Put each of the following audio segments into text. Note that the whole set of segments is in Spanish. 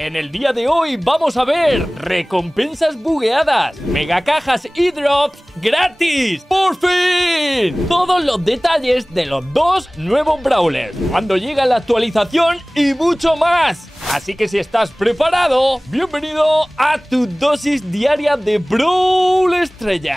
En el día de hoy vamos a ver recompensas bugueadas, megacajas y drops gratis. ¡Por fin! Todos los detalles de los dos nuevos brawlers, cuando llega la actualización y mucho más. Así que si estás preparado, bienvenido a tu dosis diaria de Brawl Estrella.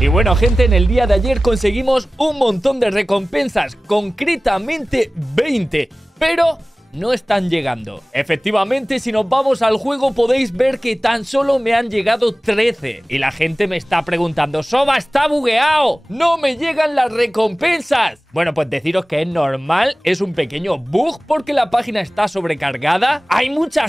Y bueno, gente, en el día de ayer conseguimos un montón de recompensas, concretamente 20. Pero no están llegando. Efectivamente, si nos vamos al juego podéis ver que tan solo me han llegado 13. Y la gente me está preguntando, ¡Soba está bugueado! ¡No me llegan las recompensas! Bueno, pues deciros que es normal, es un pequeño bug porque la página está sobrecargada. Hay mucha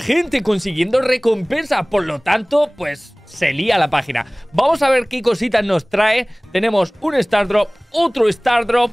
gente consiguiendo recompensas, por lo tanto, pues se lía la página. Vamos a ver qué cositas nos trae. Tenemos un Star Drop, otro Star Drop.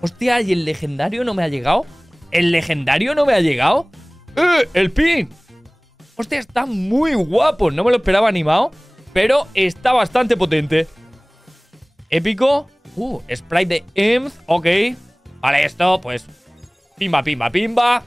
Hostia, ¿y el legendario no me ha llegado? ¿El legendario no me ha llegado? ¡Eh! ¡El pin! Hostia, está muy guapo. No me lo esperaba animado, pero está bastante potente. Épico. Uh, sprite de Ems. Ok. Vale, esto, pues... Pimba, pimba, pimba.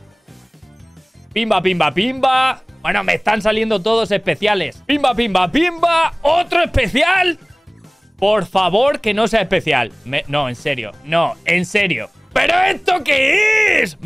Pimba, pimba, pimba. Bueno, me están saliendo todos especiales. Pimba, pimba, pimba. ¿Otro especial? Por favor, que no sea especial. No, en serio. No, en serio. ¿Pero esto qué es?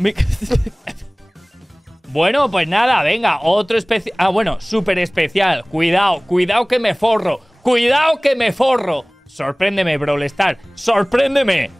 bueno, pues nada, venga, otro especial. Ah, bueno, súper especial. Cuidado, cuidado que me forro. Cuidado que me forro. Sorpréndeme, Brawlstar. Sorpréndeme.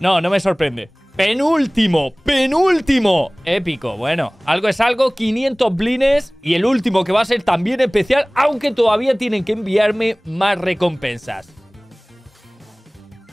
No, no me sorprende. Penúltimo, penúltimo. Épico, bueno, algo es algo, 500 blines y el último que va a ser también especial, aunque todavía tienen que enviarme más recompensas.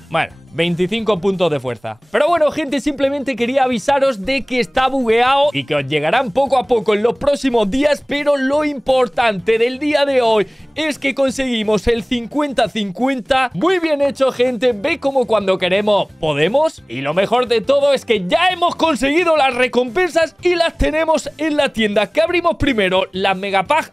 Bueno, 25 puntos de fuerza. Pero bueno, gente, simplemente quería avisaros de que está bugueado y que os llegarán poco a poco en los próximos días, pero lo importante del día de hoy es que conseguimos el 50-50. Muy bien hecho, gente. Ve como cuando queremos podemos. Y lo mejor de todo es que ya hemos conseguido las recompensas y las tenemos en la tienda. ¿Qué abrimos primero? ¿Las megapag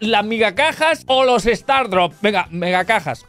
las megacajas o los Star Drop? Venga, megacajas.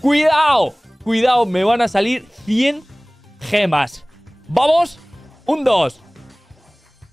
¡Cuidado! Cuidado, me van a salir 100 gemas. ¿Vamos? Un 2.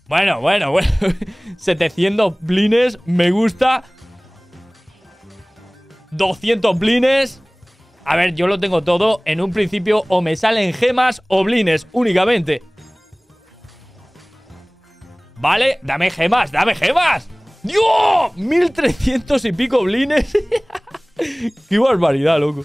Bueno, bueno, bueno. 700 blines, me gusta. 200 blines. A ver, yo lo tengo todo. En un principio o me salen gemas o blines únicamente. Vale, dame gemas, dame gemas. ¡Dios! 1300 y pico blines. Qué barbaridad, loco.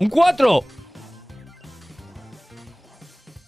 ¡Un 4!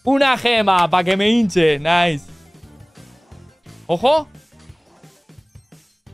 Una gema para que me hinche. Nice. ¡Ojo!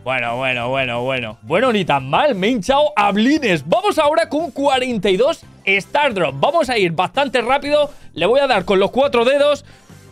Bueno, bueno, bueno, bueno. Bueno, ni tan mal. Me he hinchado a blines. Vamos ahora con 42 Star Drop. Vamos a ir bastante rápido. Le voy a dar con los cuatro dedos.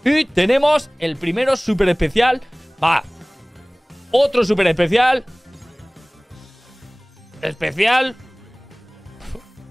Y tenemos el primero súper especial. Va. Otro súper especial. Especial.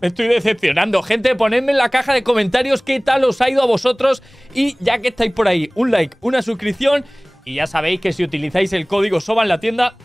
Estoy decepcionando. Gente, ponedme en la caja de comentarios qué tal os ha ido a vosotros. Y ya que estáis por ahí, un like, una suscripción. Y ya sabéis que si utilizáis el código SOBA en la tienda,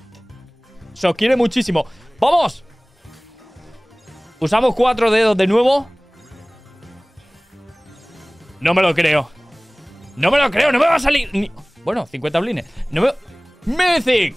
se os quiere muchísimo. ¡Vamos! Usamos cuatro dedos de nuevo. No me lo creo. No me lo creo, no me va a salir. Bueno, 50 blines. No me... Mythic.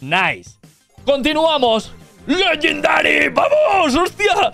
Nice. Continuamos. ¡Legendary! ¡Vamos! ¡Hostia!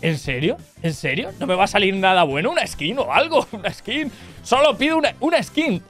¿En serio? ¿En serio? ¿No me va a salir nada bueno? ¿Una skin o algo? ¿Una skin? Solo pido una, una skin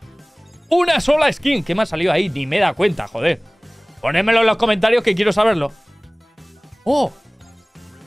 Una sola skin ¿Qué me ha salido ahí? Ni me da cuenta, joder Ponémelo en los comentarios que quiero saberlo ¡Oh!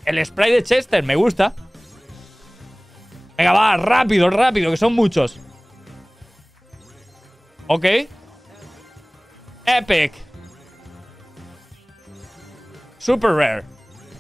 El spray de Chester, me gusta Venga, va, rápido, rápido Que son muchos Ok Epic Super rare.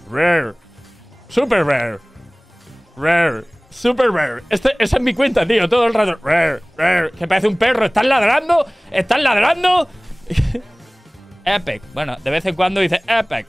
Rare. Super rare. Rare. Super rare. Este, esa es mi cuenta, tío. Todo el rato. Rare. Rare. Que parece un perro. ¿Están ladrando? ¿Están ladrando? Epic. Bueno, de vez en cuando dice Epic.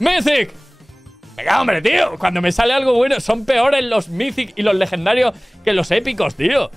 Mythic. Venga, hombre, tío. Cuando me sale algo bueno, son peores los Mythic y los legendarios que los épicos, tío.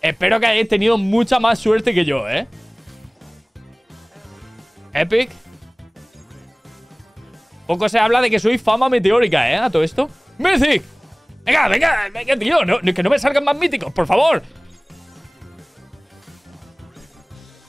Espero que hayáis tenido mucha más suerte que yo, ¿eh? Epic. Poco se habla de que soy fama meteórica, ¿eh? A todo esto. ¡Mythic! Venga, venga, venga, tío, no, que no me salgan más míticos, por favor.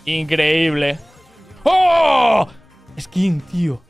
Increíble. ¡Oh! Skin, tío.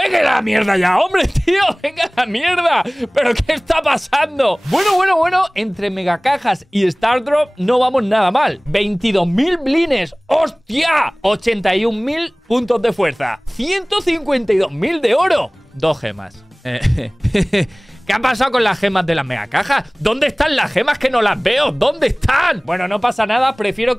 ¡Venga la mierda ya, hombre, tío! ¡Venga la mierda! ¿Pero qué está pasando? Bueno, bueno, bueno, entre megacajas y Stardrop no vamos nada mal. 22.000 blines. ¡Hostia! 81.000 puntos de fuerza. 152.000 de oro. Dos gemas. ¿Qué ha pasado con las gemas de las megacajas? ¿Dónde están las gemas que no las veo? ¿Dónde están? Bueno, no pasa nada, prefiero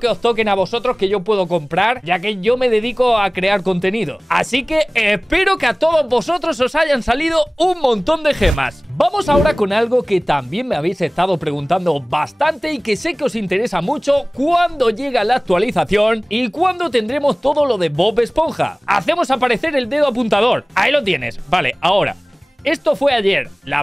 que os toquen a vosotros que yo puedo comprar, ya que yo me dedico a crear contenido. Así que espero que a todos vosotros os hayan salido un montón de gemas. Vamos ahora con algo que también me habéis estado preguntando bastante y que sé que os interesa mucho cuándo llega la actualización y cuándo tendremos todo lo de Bob Esponja. Hacemos aparecer el dedo apuntador. Ahí lo tienes. Vale, ahora, esto fue ayer, la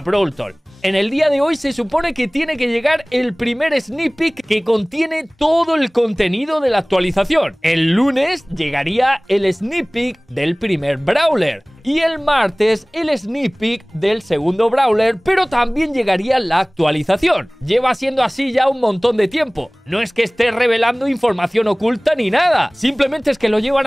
Brawl Talk. En el día de hoy se supone que tiene que llegar el primer sneak peek que contiene todo el contenido de la actualización. El lunes llegaría el sneak peek del primer Brawler y el martes el sneak peek del segundo brawler, pero también llegaría la actualización. Lleva siendo así ya un montón de tiempo. No es que esté revelando información oculta ni nada, simplemente es que lo llevan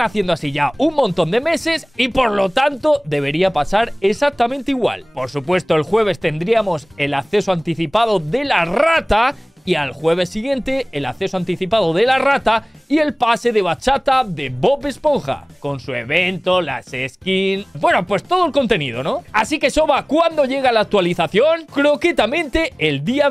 haciendo así ya un montón de meses y por lo tanto debería pasar exactamente igual. Por supuesto, el jueves tendríamos el acceso anticipado de la rata y al jueves siguiente el acceso anticipado de la rata y el pase de bachata de Bob Esponja, con su evento, las skins, bueno, pues todo el contenido, ¿no? Así que Soba, ¿cuándo llega la actualización? Croquetamente el día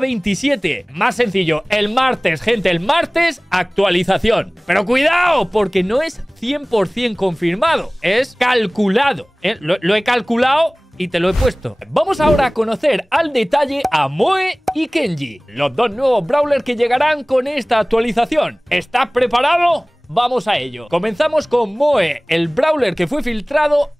27. Más sencillo, el martes, gente, el martes actualización. Pero cuidado, porque no es 100% confirmado, es calculado. ¿eh? lo he calculado y te lo he puesto. Vamos ahora a conocer al detalle a Moe y Kenji, los dos nuevos brawlers que llegarán con esta actualización. ¿Estás preparado? Vamos a ello. Comenzamos con Moe, el brawler que fue filtrado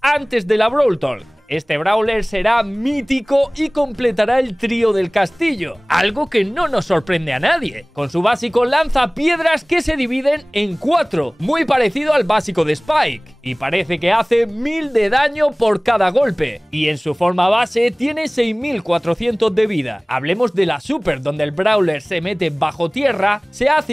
antes de la Brawl Talk. Este Brawler será mítico y completará el trío del castillo, algo que no nos sorprende a nadie. Con su básico lanza piedras que se dividen en cuatro, muy parecido al básico de Spike, y parece que hace mil de daño por cada golpe, y en su forma base tiene 6400 de vida. Hablemos de la Super, donde el Brawler se mete bajo tierra, se hace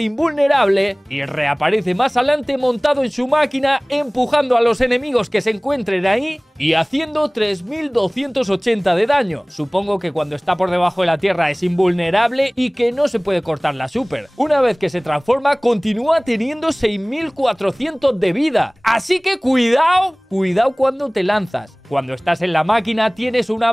invulnerable y reaparece más adelante montado en su máquina, empujando a los enemigos que se encuentren ahí y haciendo 3280 de daño. Supongo que cuando está por debajo de la tierra es invulnerable y que no se puede cortar la super. Una vez que se transforma continúa teniendo 6400 de vida. Así que cuidado, cuidado cuando te lanzas. Cuando estás en la máquina tienes una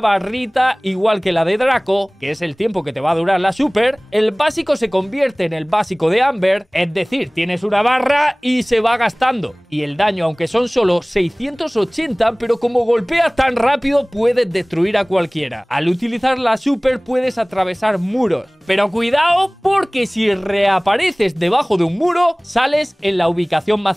barrita igual que la de Draco, que es el tiempo que te va a durar la super. El básico se convierte en el básico de Amber, es decir, tienes una barra y se va gastando. Y el daño, aunque son solo 680, pero como golpeas tan rápido puedes destruir a cualquiera. Al utilizar la super puedes atravesar muros. Pero cuidado porque si reapareces debajo de un muro, sales en la ubicación más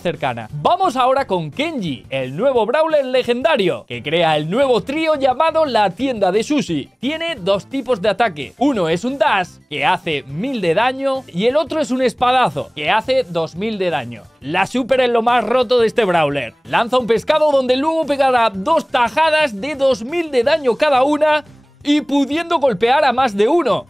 cercana. Vamos ahora con Kenji, el nuevo Brawler legendario, que crea el nuevo trío llamado la tienda de sushi. Tiene dos tipos de ataque. Uno es un dash, que hace 1000 de daño, y el otro es un espadazo, que hace 2000 de daño. La super es lo más roto de este Brawler. Lanza un pescado donde luego pegará dos tajadas de 2000 de daño cada una y pudiendo golpear a más de uno.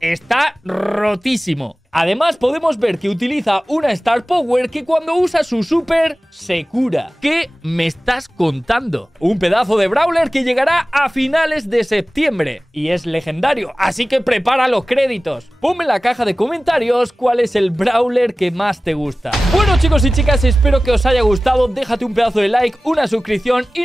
Está rotísimo. Además podemos ver que utiliza una Star Power que cuando usa su super se cura. ¿Qué me estás contando? Un pedazo de Brawler que llegará a finales de septiembre y es legendario, así que prepara los créditos. Ponme en la caja de comentarios cuál es el Brawler que más te gusta. Bueno chicos y chicas, espero que os haya gustado, déjate un pedazo de like, una suscripción y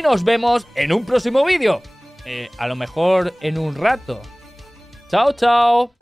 nos vemos en un próximo vídeo. Eh, a lo mejor en un rato. Chao, chao.